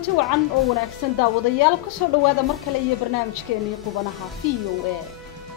kulanti wacan oo wanaagsan daawadayaal ku soo dhowaada mar kale iyo barnaamijkeenii qubanaha v o a.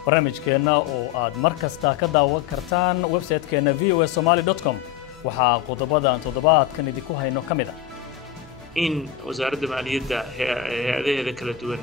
Barnaamijkeenna oo aad mar kasta ka daawan kartaan website-keenna v o a somaly com. Waxaa qodobadan toddobaadkan idinku hayno ka mid a. In wasaaradda maaliyadda hay'adaheeda kala duwan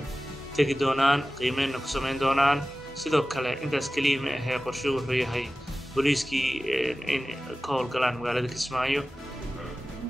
tegi doonaan qiimeynna ku samayn doonaan. Sidoo kale intaas keliya ma ahee qorshe wuxuu yahay booliiskii in ka howlgalaan magaalada kismaayo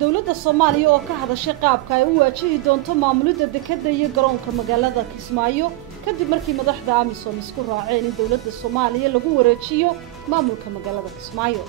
dowladda soomaaliya oo ka hadashay qaabka ay u waajihi doonto maamulidda dekedda iyo garoonka magaalada kismaayo kadib markii madaxda amisom isku raaceen in dowladda soomaaliya lagu wareejiyo maamulka magaalada kismaayo.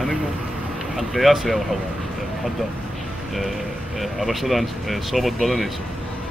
Anigu waxaan qiyaasayaa waxaa waaye hadda cabashadan soo badbadanayso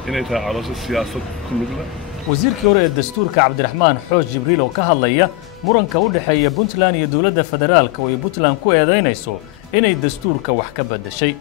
inay tahay cabasho siyaasad ku lugla wasiirkii hore ee dastuurka cabdiraxmaan xooj jibriil oo ka hadlaya muranka u dhexeeya puntland iyo dowladda federaalka oo ay puntland ku eedaynayso inay dastuurka wax ka beddeshay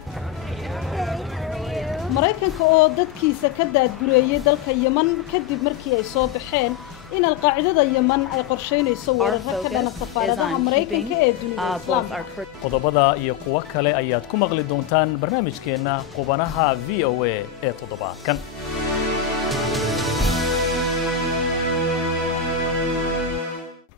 maraykanka oo dadkiisa ka daadgureeyey dalka yeman kadib markii ay soo baxeen in alqaacidada yeman ay qorshaynayso weeraro ka dhana safaaradaha maraykanka ee dunida islaamka. qodobada iyo kuwo kale ayaad ku maqli doontaan barnaamijkeenna qubanaha v o a ee toddobaadkan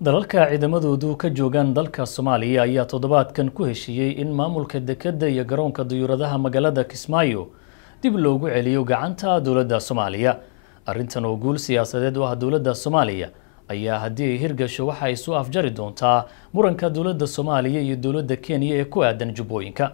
dalalka ciidamadoodu ka joogaan dalka soomaaliya ayaa toddobaadkan ku heshiiyey in maamulka dekedda iyo garoonka dayuuradaha magaalada kismaayo dib loogu celiyo gacanta dowladda soomaaliya. Arrintan oo guul siyaasadeed u ah dowladda soomaaliya ayaa haddii ay hirgasho waxa soo afjari doontaa muranka dowladda soomaaliya iyo dowladda kenya ee ku aadan jubbooyinka.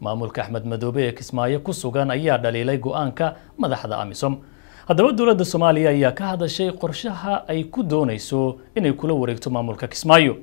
Maamulka axmed madoobe ee kismaayo ku sugan ayaa dhaliilay go'aanka madaxda amisom haddaba dowladda soomaaliya ayaa ka hadashay qorshaha ay ku doonayso inay kula wareegto maamulka kismaayo.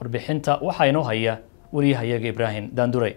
Warbixinta waxaa inoo haya wariyahayaga ibraahim daandurey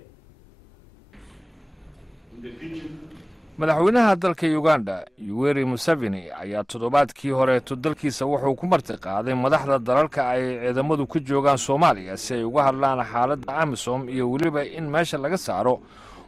madaxweynaha dalka uganda yuweri museveni ayaa toddobaadkii horeeto dalkiisa wuxuu ku marti qaaday madaxda dalalka ay ciidamadu ka joogaan soomaaliya si ay uga hadlaan xaaladda amisom iyo weliba in meesha laga saaro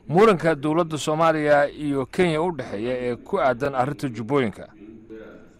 muranka dowladda soomaaliya iyo kenya u dhexeeya ee ku aadan arrinta jubbooyinka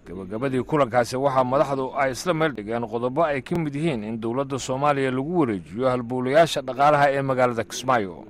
gabagabadii kulankaasi waxaa madaxdu ay isla meel dhigeen qodobo ay ka mid yihiin in dowladda soomaaliya lagu wareejiyo halbowlayaasha dhaqaalaha ee magaalada kismaayo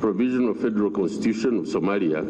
provision of federal constitution of Somalia,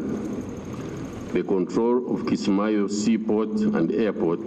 the control of Kismayo seaport and airport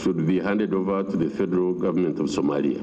should be handed over to the federal government of Somalia.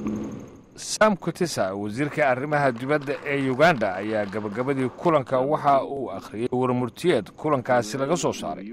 Sam kutisa wasiirka arrimaha dibadda ee uganda ayaa gabagabadii kulanka waxa uu akhriyey warmurtiyeed kulankaasi laga soo saaray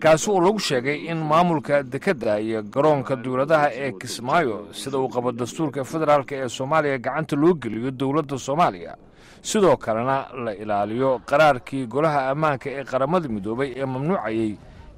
kaasi oo lagu sheegay in maamulka dekedda iyo garoonka dowladaha ee kismaayo sida uu qabo dastuurka federaalk ee soomaaliya gacanta loo geliyo dowladda soomaaliya. Sidoo kalena la ilaaliyo qaraarkii golaha ammaanka ee qaramada midoobay ee mamnuucayey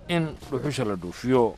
in dhuxusha la dhuufiyo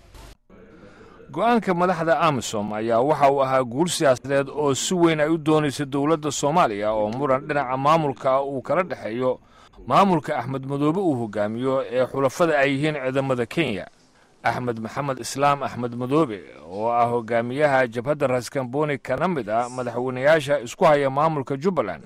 go'aanka madaxda amisom ayaa waxa uu ahaa guul siyaasadeed oo si weyn ay u doonaysa dowladda soomaaliya oo muran dhinaca maamulka uu kala dhexeeyo. Maamulka axmed madoobe uu hogaamiyo ee xulafada ay yihiin ciidamada kenya. Axmed maxamed islaam axmed madoobe oo ah hogaamiyaha jabhadda raskamboni kana mid ah madaxweynayaasha isku haya maamulka jubbaland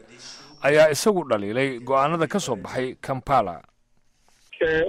ayaa isagu dhaliilay go'aanada ka soo baxay kampala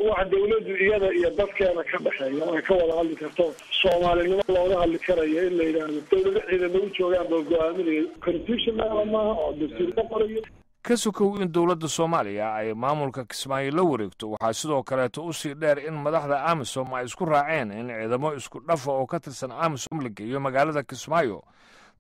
waxa dawladdu iyada iyo dadkeeda ka dhexeeya ay ka wada hadli karto. Soomaalinimo looga hadli karayo in la yidhaahdo dawlado ciidan lagu joogaan baa go'aaminaya constitutional maaha oo dastuur ka qorayo. Ka sokow in dowladda soomaaliya ay maamulka kismaayo la wareegto. Waxaa sidoo kaleeto u sii dheer in madaxda amisom ay isku raaceen in ciidamo isku dhafa oo ka tirsan amisom la geeyo magaalada kismaayo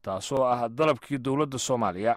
taasoo ah dalabkii dowladda soomaaliya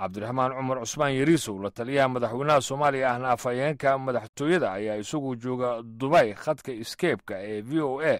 cabdiraxmaan cumar cusmaan yariisow la taliyaha madaxweynaha soomaaliya ahna afhayeenka madaxtooyada ayaa isagu jooga dubay khadka iskeebka ee v o a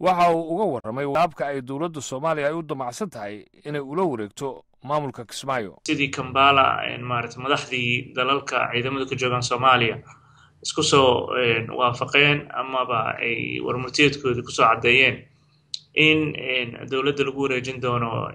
waxa uu uga warramay qaabka ay dowladda soomaaliya ay u damacsan tahay inay ula wareegto maamulka kismaayo. Sidii kambala maarata madaxdii dalalka ciidamadu ka joogaan soomaaliya isku soo waafaqeen amaba ay warmurtiyeedkooda ku soo caddeeyeen in dowladda lagu wareejin doono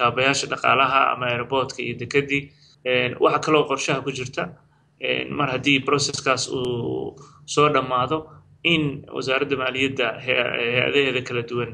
kaabayaasha dhaqaalaha ama airboortka iyo dekedii waxaa kaloo qorshaha ku jirta mar haddii processkaas uu soo dhammaado in wasaaradda maaliyadda hay'adaheeda kala duwan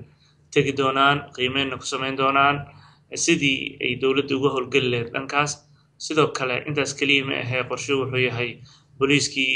tegi doonaan qiimeynna ku samayn doonaan sidii ay dowladda uga howlgeli lahayd dhankaas. Sidoo kale intaas keliya ma ahee qorshe wuxuu yahay booliiskii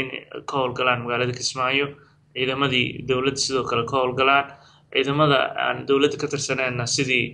in ka howlgalaan magaalada kismaayo. Ciidamadii dowladda sidoo kale ka howlgalaan. Ciidamada aan dowladda ka tirsaneenna sidii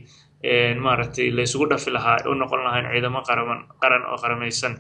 maaragtay la isugu dhafi lahaa u noqon lahayn ciidamo qaraman qaran oo qaramaysan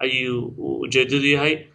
ayuu ujeedadu yahay.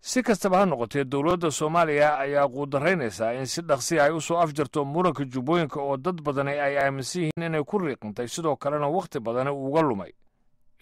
Si kastaba ha noqotee dowladda soomaaliya ayaa quudaraynaysaa in si dhaqsi ay u soo afjarto muranka jubbooyinka oo dad badani ay aaminsan yihiin inay ku riiqintay sidoo kalena wakhti badani uga lumay.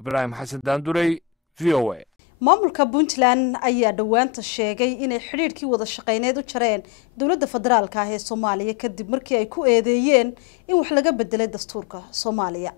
Ibraahim xasan daandurey v o a maamulka puntland ayaa dhowaanta sheegay inay xidhiidhkii wada shaqeyneed u jareen dowladda federaalka ah ee soomaaliya kadib markii ay ku eedeeyeen in wax laga bedelay dastuurka soomaaliya.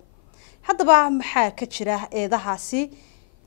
Haddaba maxaa ka jira eedahaasi?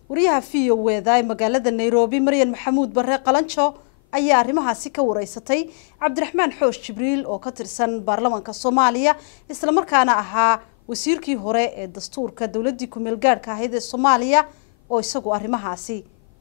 Wariyaha v o weda ee magaalada nairobi maryan maxamuud bare qalanjo ayaa arrimahaasi ka wareysatay cabdiraxmaan xoosh jibriil oo ka tirsan baarlamaanka soomaaliya islamarkaana ahaa wasiirkii hore ee dastuurka dowladdii kumeel gaadhka ahayd ee soomaaliya oo isagu arrimahaasi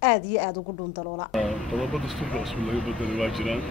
aada iyo aada ugu dhuundaloola qodobo dastuurka cusub laga bedelay waa jiraan.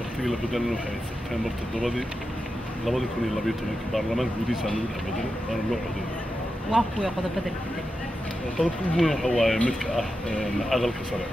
Waktigii la bedelana waxay sebtembar toddobadii labadi kun iyo labayo tobanka baarlamaanka gudihiisaa lagu dhex bedelay waana loo codeeyay waa kuwii qodobada la bedelay qodobka ugu weyn waxa waaye midka ah aqalka sare.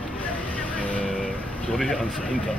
Golihii ansixinta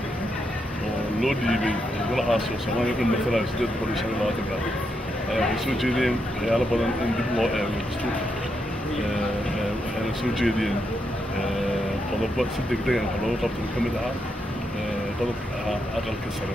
oo loo dhiibay golahaas oo soomaaliya dhan matalayo siddeed boqol iyo shan iyo labaatanka ayaa waxay soo jeediyeen waxyaalo badan in dib loo eego dastuurka soo jeediyeen qodobo si degdegan wax looga qabto ka mid ahaa qodobka ahaa aqalka sare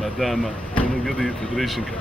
maadaama unugyadii federationka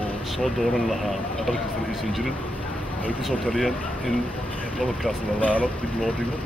oo soo dooran lahaa aqalka sare aysan jirin ay ku soo taliyeen in qodobkaas la laalo dib loo dhigo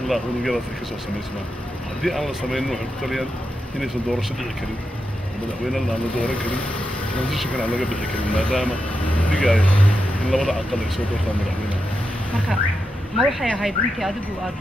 ilaa unugyadaas ay ka soo samaysmaan haddii aan la samaynin waxay ku taliyeen inaysan doorasho dhici karin oo madaxweynena aan la dooran karin transitionkan aan laga bixi karin maadaama digaayo in labada aqal ay soo doortaan madaxweynaha ما هو وحي هيد انت ادغو اد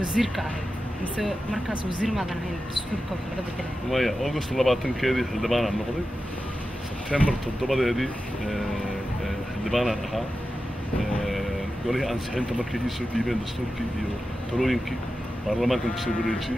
وزيرك اهيد مس مركز وزير ما دان هين دستورك فرده كده. ويا اوغست لباتن كيدي خلدبان نقضي سبتمبر تضبدي ادي آه، خلدبان آه، أها. آه، قولي ان سحنت مركز دي سو ديبن دستورك ديو ترويمك برلمان كنت سو بريجي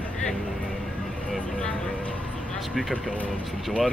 سبيكر كاو في الجوار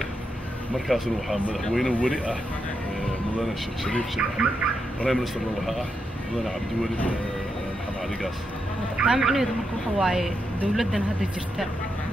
مركز محمد وين وري أه. مدن الشيخ شريف شيخ أحمد. برايم مستر روحه mudane cabdiweli maxamed cali gaas taa micnaheedu marka waxa waaye dowladdan hadda jirta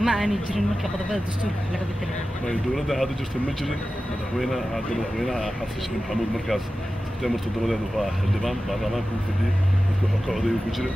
ma aanay jirin markii qodobada dastuurka wax laga bedelay may dowladdan hadda jirta ma jirin madaxweynaha hadda madaxweynaha ah xasan sheekh maxamuud markaas sebtembar toddobadeed wuxuu ahaa xildhibaan baarlamaanka uu fadhiyey dadka wuxuu ka codeeyay ku jira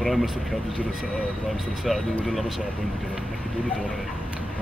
prime ministerka hadda jira prime minister saacid weli lama soo aqoon garan marka dowladda hore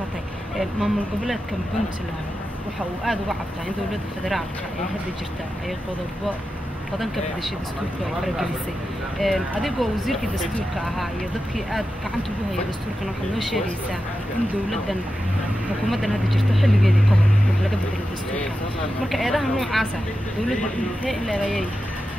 watay maamul goboleedka puntland waxa uu aada uga cabtaa in dowladda federaalka ee hadda jirta ay بدن كبد الشيء دستور كارجليسي أديب هو وزير كدستور كها يدك أت كعن تبوها يدستور كنا حنا شريسة إن دولة دن حكومة دن هذا جرت حل جدي كه لقى بدل الدستور مرك أيضا هم عاسة دولة دن هي اللي رأي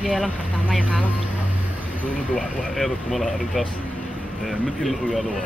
يعلن كرتها ما يعلن كرتها دولة دو وح أيضا كمان أرجاس من إلا هو يلوى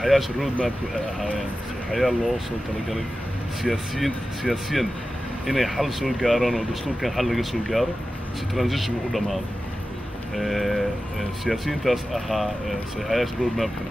حياة الرود ما تكون حياة الله صوت الجري سياسيا سياسيا. Inay xal soo gaaraan oo dastuurkan xal laga soo gaaro si transitionka u dhammaado siyaasiyiintaas ahaa saxiixayaasha roadmapkana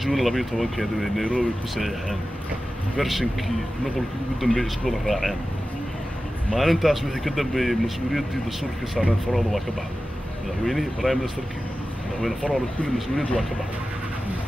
juun labayo tobankeeda bay nairobi ku saxiixeen. Vershinkii nuqolkii ugu dambeeyey isku wada raaceen. Maalintaas wixii ka dambeeyey mas'uuliyaddii dastuurka ka saarneed farooda waa ka baxday. Madaxweynihii prime ministerkii madaxweyne farooda kulli mas'uuliyadda waa ka baxday.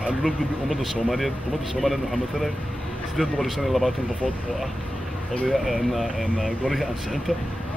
Waxaa loo gudbay ummadda soomaaliyeed ummadda soomaaliyeed waxaa matalay siddeed boqol iyo shan iyo labaatan qofood oo ah golihii ansixinta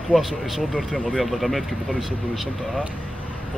kuwaasoo ay soo doorteen odayaal dhaqameedkii boqol iyo soddon iyo shanta ahaa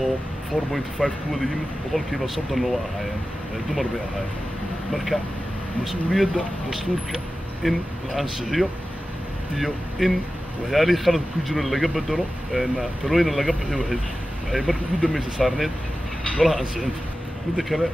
oo four point five ku wada yimid boqolkiiba soddonna waa ahaayeen dumar bay ahaayeen marka mas'uuliyadda dastuurka in la ansixiyo iyo in waxyaalihii khaladka ku jiro laga bedelo talooyina laga bixiyo waxay marka ugu dambaysa saarneyd golaha ansixinta midda kale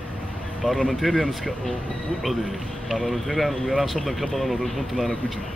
parliamentarianska oo u codeeyey parliamentarian ugu yaraan soddon ka badan oo reer puntland ku jiro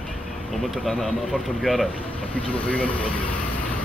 ومتقانا أما أفرت الجارات أكجروا فيها الأوضي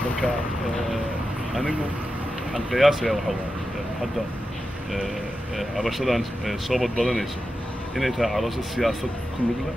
بركة آه، أنيقو عن قياس يا وحوا حتى آه، آه، عبشدان صوبت بدنيس إن إتا على السياسة كل جلة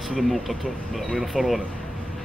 صدم موقته بدعوين فرولة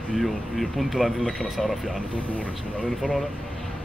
يو يو بنتلان إلا كلا سعر في عنا. تقول كورس بدعوين فرولة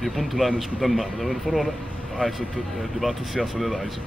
يو بنتلان إسكتن ما. بدعوين فرولة هاي ست دبات السياسة ده هاي ست.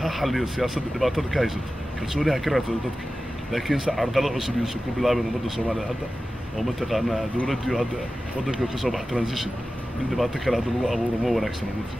ها حل السياسة دبات هذا كايزت كل سوري هكرت هذا laakiin se carqalad cusub yuusan ku bilaabin ummadda soomaaliya hadda oo mataqaanaa dowladdiiyo hadda waddanka ka soo baxa transition in dhibaato kale hadda lagu abuuro ma wanaagsana runtii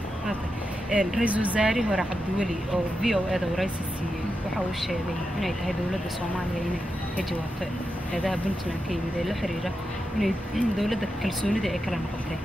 ra'iisul wasaarihii hore cabdiweli oo v o eda waraysi siiyey waxa uu sheegay inay tahay dowladda soomaaliya inay ka jawaabto eedaha puntland ka yimid ee la xiriira inay dowladda kalsoonida ay kala noqotay.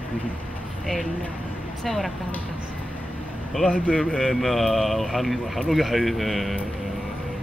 See waraagta hadalkaas wallahi de waxaan waxaan ogahay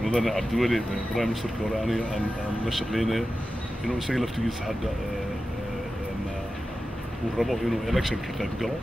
mudane cabdiweli prime ministerka hore aniga aan la shaqaynayo inuu isaga laftigiisa hadda uu rabo inuu election ka qayb galo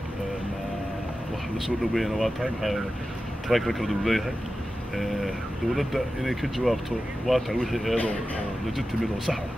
wax la soo dhoweeyana waa tahay maxaa yeele track record uu leeyahay. Dowladda inay ka jawaabto waa tahay wixii eedoo oo legitimate oo sax ah.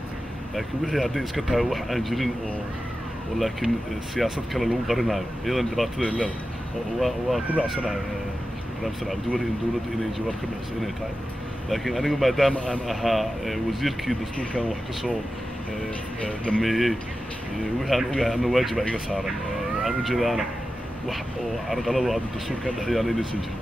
Laakiin wixii hadday iska tahay wax aan jirin oo laakiin siyaasad kale lagu qarinaayo iyadan dhibaatadeed leedahay waa ku raacsanahay barnaamijka cabdiweli in dowladda inay jawaab ka bixiso inay tahay laakiin anigu maadaama aan ahaa wasiirkii dastuurkan wax ka soo dhameeyey wixii aan waajiba iga saaran waxaan u jeedaana wax oo carqaladu hadda dastuurkan dhex inaysan jirin.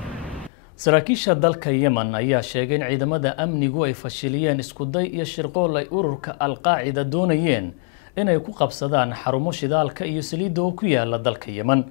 Saraakiisha dalka yemen ayaa sheegay in ciidamada amnigu ay fashiliyeen iskuday iyo shirqool ay ururka alqaacida doonayeen inay ku qabsadaan xarumo shidaalka iyo saliidda oo ku yaalla dalka yemen.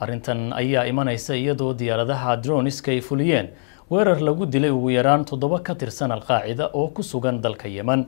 Arrintan ayaa imanaysa iyadoo diyaaradaha droniska ay fuliyeen weerar lagu dilay ugu yaraan toddoba ka tirsan alqaacida oo ku sugan dalka yemen.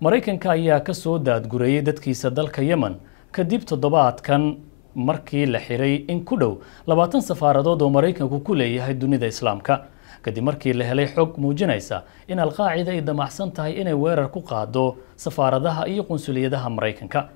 Maraykanka ayaa ka soo daadgureeyey dadkiisa dalka yemen kadib toddobaadkan markii la xiray in ku dhow labaatan safaaradood oo maraykanku ku leeyahay dunida islaamka. Kadib markii la helay xog muujinaysa in alqaacida ay damacsan tahay inay weerar ku qaado safaaradaha iyo qunsuliyadaha maraykanka.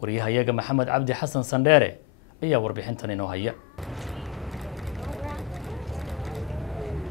Waryahayaga maxamed cabdi xasan sandheere ayaa warbixintan inoo haya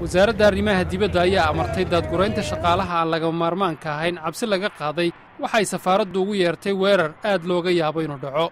wasaaradda arrimaha dibadda ayaa amartay daadguraynta shaqaalaha aan lagama maarmaanka ahayn cabsi laga qaaday. Waxay safaaraddu ugu yeertay weerar aad looga yaabo inuu dhaco.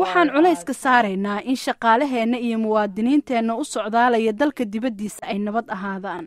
Waxaan culayska saaraynaa in shaqaalaheenna iyo muwaadiniinteenna u socdaalaya dalka dibaddiisa ay nabad ahaadaan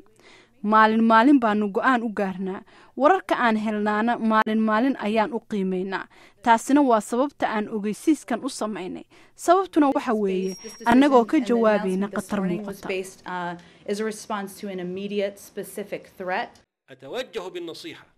maalin maalin baanu go'aan u gaarnaa. Wararka aan helnaana maalin maalin ayaan u qiimaynaa taasina waa sababta aan ogeysiiskan u samaynay. Sababtuna waxa weeye annagoo ka jawaabayna khatar muuqata.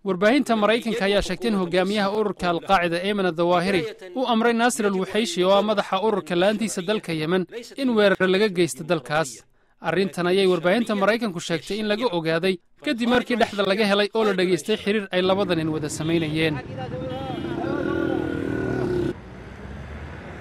warbaahinta maraykanka ayaa sheegtay in hogaamiyaha ururka alqaacida eeman adawaahiri uu amray naasir alwuxayshi oo ah madaxa ururka laantiisa dalka yemen in weerar laga geysto dalkaas arrintan ayay warbaahinta maraykanku sheegtay in laga ogaaday kadib markii dhexda laga helay oo la dhegaystay xiriir ay labada nin wada samaynayeen.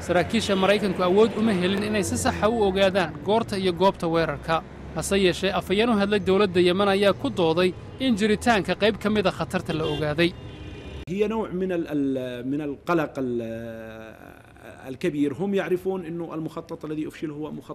Saraakiisha maraykanku awood uma helin inay si saxa u ogaadaan goorta iyo goobta weerarka. Hase yeeshee afhayeen u hadlay dowladda yemen ayaa ku dooday in jiritaanka qayb ka mida khatarta la ogaaday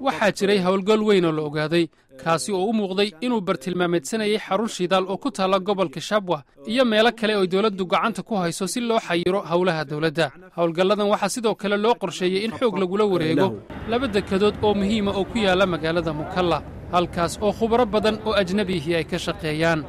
waxaa jiray howlgal weyn oo la ogaaday kaasi oo u muuqday inuu bartilmaameedsanayay xarun shidaal oo ku taalla gobolka shabwa iyo meelo kale oo dowladdu gacanta ku hayso si loo xayiro howlaha dowladda howlgalladan waxaa sidoo kale loo qorsheeyey in xoog lagula wareego laba dekadood oo muhiima oo ku yaalla magaalada mukalla halkaas oo khubaro badan oo ajnabihii ay ka shaqeeyaan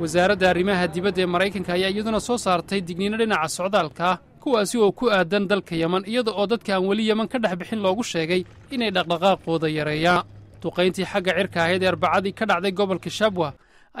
wasaaradda arrimaha dibadda ee maraykanka ayaa iyaduna soo saartay digniino dhinaca socdaalka ah kuwaasi oo ku aadan dalka yemen iyada oo dadka aan weli yemen ka dhex bixin loogu sheegay inay dhaqdhaqaaqooda yareeyaan. Duqayntii xagga cirka ahayd ee arbacadii ka dhacday gobolka shabwa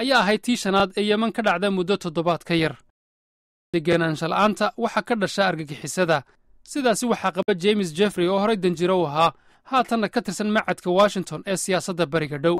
ayaa ahayd tii shanaad ee yemen ka dhacda muddo toddobaad ka yar. Degenaanshala'aanta waxaa ka dhasha argagixisada. Sidaasi waxaa qaba james jeffrey oo horay danjiro u ahaa. Haatanna ka tirsan macadka washington ee siyaasadda bariga dhow.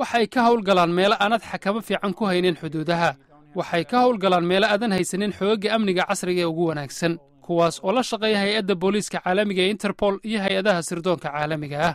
Waxay ka howlgalaan meelo aanad xakamo fiican ku haynin xuduudaha waxay ka howlgalaan meelo aadan haysanin xoogagga amniga casriga ee ugu wanaagsan kuwaas oo la shaqeeya hay'adda booliiska caalamiga ee interpol iyo hay'adaha sirdoonka caalamiga ah.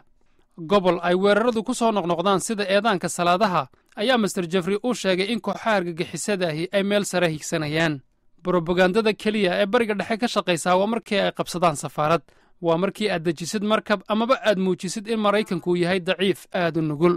Gobol ay weeraradu ku soo noqnoqdaan sida eedaanka salaadaha ayaa master jeffrey uu sheegay in kooxaha argagixisada ahi ay meel sare higsanayaan brobagandada keliya ee bariga dhexe ka shaqaysaa waa markii ay qabsadaan safaarad waa markii aad dejisid markab amaba aad muujisid in maraykanku yahay daciif aad u nugul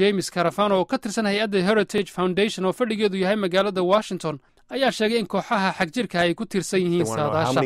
james carafano oo ka tirsan hay'adda heritage foundation oo fadhigeedu yahay magaalada washington ayaa sheegay in kooxaha xagjirka ay ku tiirsan yihiin saadaasha.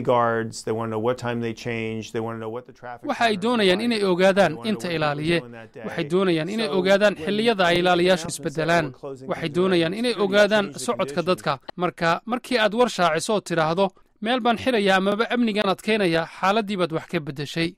waxa ay doonayaan inay ogaadaan inta ilaaliye. waxay doonayaan inay ogaadaan xilliyada ay ilaaliyaashu isbeddelaan. waxay doonayaan inay ogaadaan socodka dadka. Marka markii aad war shaaciso oo tidhaahdo meel baan xidhaya amaba amnigan adkaynaya xaaladdii baad wax ka beddeshay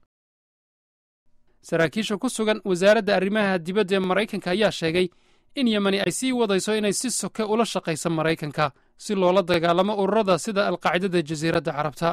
saraakiisha ku sugan wasaaradda arrimaha dibadda ee maraykanka ayaa sheegay in yemani ay sii wadayso inay si soke ula shaqayso maraykanka si loola dagaalamo ururada sida alqaacidada jasiiradda carabta.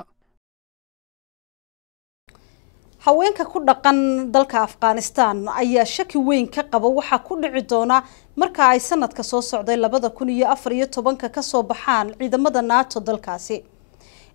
Haweenka ku dhaqan dalka afghanistan ayaa shaki weyn ka qaba waxaa ku dhici doona marka ay sanadka soo socday labada kun iyo afar iyo tobanka ka soo baxaan ciidamada nato dalkaasi.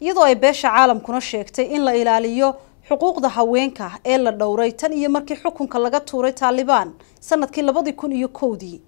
Iyadoo ay beesha caalamkuna sheegtay in la ilaaliyo xuquuqda haweenka ee la dhowray tan iyo markii xukunka laga tuuray taalibaan sannadkii labadii kun iyo kowdii.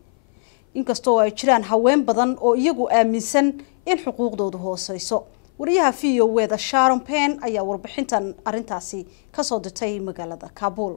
Inkastoo ay jiraan haween badan oo iyagu aaminsan in xuquuqdoodu hooseyso wariyaha v o weda sharon pen ayaa warbixintan arintaasi ka soo dirtay magaalada kaabul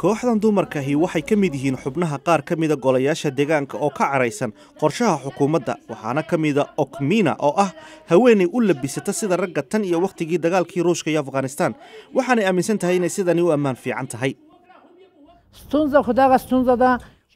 kooxdan dumarkahi waxay ka mid yihiin xubnaha qaar ka mida golayaasha deegaanka oo ka caraysan qorshaha xukuumadda waxaana ka mida okmina oo ah haweenay u labisata sida ragga tan iyo wakhtigii dagaalkii ruushka iyo afghanistan. Waxaanay aaminsan tahay inay sidani u ammaan fiican tahay.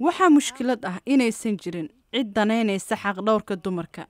Waxaa mushkilad ah inaysan jirin cid danaynaysa xaqdhowrka dumarka.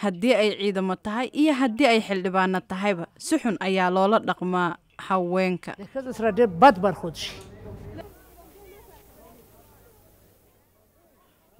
Haddii ay ciidamo tahay iyo haddii ay xildhibaano tahayba si xun ayaa loola dhaqmaa haweenka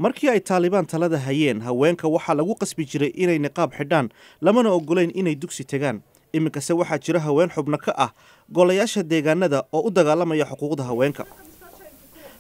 markii ay taalibaan talada hayeen haweenka waxaa lagu qasbi jiray inay niqaab xidhaan lamana ogolayn inay dugsi tegaan. Iminkase waxaa jira haween xubno ka ah golayaasha deegaanada oo u dagaalamaya xuquuqda haweenka.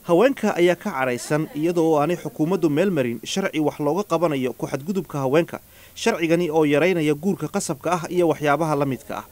Haweenka ayaa ka caraysan iyadoo aanay xukuumaddu meel marin sharci wax looga qabanayo ku xadgudubka haweenka. Sharcigani oo yaraynaya guurka qasabka ah iyo waxyaabaha la midka ah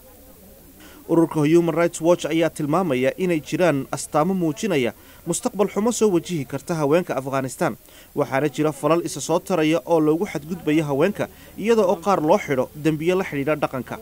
ururka human rights watch ayaa tilmaamaya inay jiraan astaamo muujinaya mustaqbal xumo soo wajihi karta haweenka afghanistan. Waxaana jira falal isa soo taraya oo loogu xadgudbayo haweenka iyada oo qaar loo xidho dembiyo la xidhiidha dhaqanka.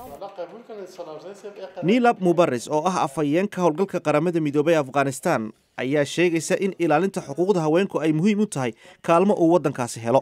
Niilab mubaris oo ah afhayeenka howlgalka qaramada midoobay afghanistan ayaa sheegaysa in ilaalinta xuquuqda haweenku ay muhiim u tahay kaalmo uu waddankaasi helo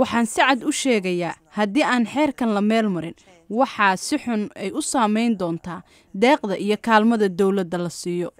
waxaan si cad u sheegayaa haddii aan xeerkan la meel marin waxaa si xun ay u saamayn doontaa deeqda iyo kaalmada dowladda la siiyo.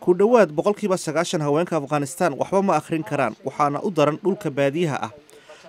Ku dhowaad boqolkiiba sagaashan haweenka afghanistan waxba ma akhrin karaan waxaana u daran dhulka baadiyaha ah.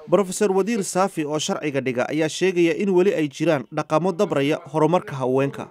Brofeor wadiir saafi oo sharciga dhiga ayaa sheegaya in weli ay jiraan dhaqamo dabraya horumarka haweenka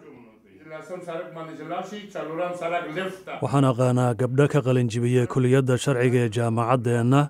waxaan aqaanaa gabdho ka qalinjibiyey kuliyadda sharciga ee jaamacaddeenna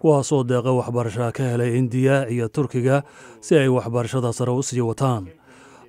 kuwaasoo deeqa waxbarashaa ka helay indiya iyo turkiga si ay waxbarashada sare u sii wataan.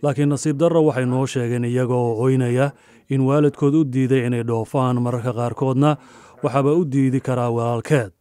Laakiin nasiib darro waxay noo sheegeen iyaga oo oynaya in waalidkood u diiday inay dhoofaan. Mararka qaarkoodna waxaaba u diidi karaa walaalkeed.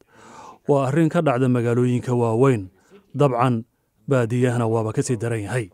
Waa arrin ka dhacda magaalooyinka waaweyn. Dabcan baadiyahana waaba ka sii daran yahay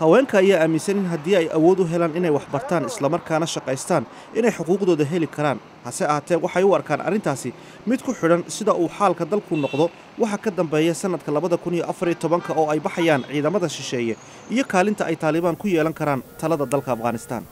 haweenka ayaa aaminsan in haddii ay awood u helaan inay wax bartaan islamarkaana shaqaystaan inay xuquuqdooda heli karaan. Hase ahaatee waxay u arkaan arrintaasi mid ku xidhan sida uu xaalka dalku noqdo. Waxa ka dambeeya sannadka labada kun iyo afar iyo tobanka oo ay baxayaan ciidamada shisheeye iyo kaalinta ay taalibaan ku yeelan karaan talada dalka afghanistan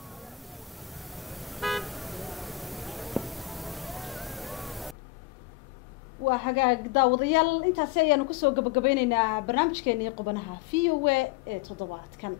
waa hagaag daawadayaal. Intaasi ayaanu ku soo gabagabeyneynaa barnaamijkeenii qubanaha v o a ee toddobaadkan.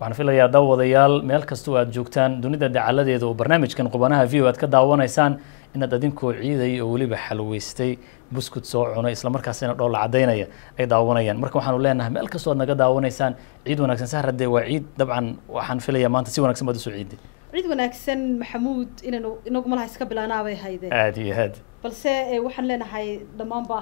Waxaan filayaa daawadayaal. Meel kastoo aad joogtaan dunida dacaladeeda oo barnaamijkan qubanaha v o aad ka daawanaysaan inaad adinkoo ciiday oo weliba xalweystay buskut soo cunay islamarkaasina dhoolla cadaynaya ay daawanayaan. Marka waxaanu leenahay meel kastoo aad naga daawanaysaan ciid wanaagsan. Sahar haddee waa ciid. Dabcan waxaan filayaa maanta si wanaagsan baad u soo ciiday ciid wanaagsan maxamuud inaynu inagu malaha iska bilaanaabay haydeen aada iyo aad balse waxaan leenahay dhammaanba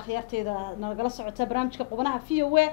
akhyaarteeda nagala socota barnaamijka qubanaha v o a.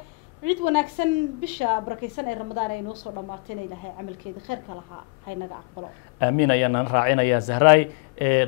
Ciid wanaagsan bisha barakaysan ee ramadaan ay noo soo dhammaatayna ilaahay camalkeeda khayrka lahaa haynaga aqbalo. Aamiin ayaanaan raacinayaa zahraay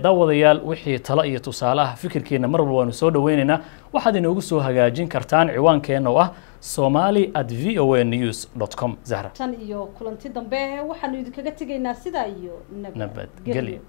daawadayaal wixii talo iyo tusaale ah fikirkeenna mar walba waanu soo dhaweynaynaa waxaad inoogu soo hagaajin kartaan ciwaankeenna oo ah somali at v o a news dot com. Zahra. Tan iyo kulanti dambe waxaanu idinkaga tegaynaa sidaa iyo nabadgelyo